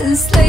since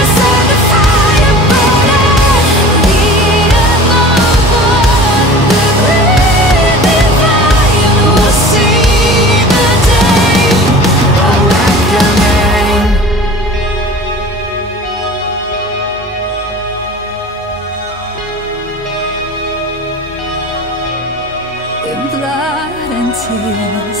blood and tears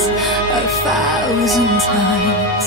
a thousand times.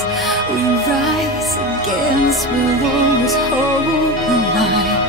We rise against, we'll always hold the line.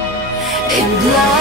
In blood.